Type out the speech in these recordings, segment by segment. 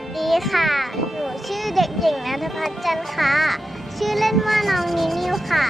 สดีค่ะ หนูชื่อเด็กหญิงนัทพัฒน์จันค่ะ ชื่อเล่นว่าน้องนินิวค่ะ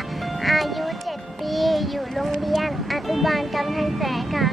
อายุ 7 ปี อยู่โรงเรียนอนุบาลกำแพงแสนค่ะ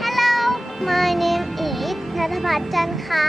Hello my name is นัทพัฒน์จันค่ะ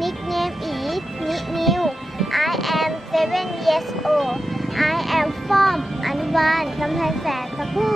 nickname is นินิว I am 7 years old I am from อนุบาลกำแพงแสนสะพู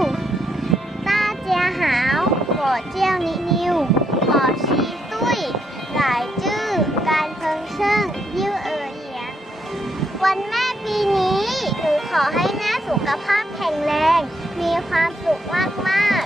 ต้าเจียหาวหัวเจียวนินิวขอชีตุ้ย วันแม่ปีนี้ หนูขอให้แม่สุขภาพแข็งแรง มีความสุขมาก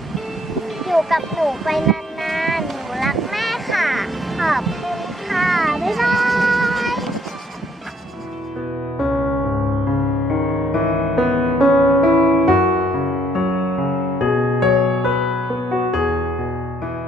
ๆ อยู่กับหนูไปนาน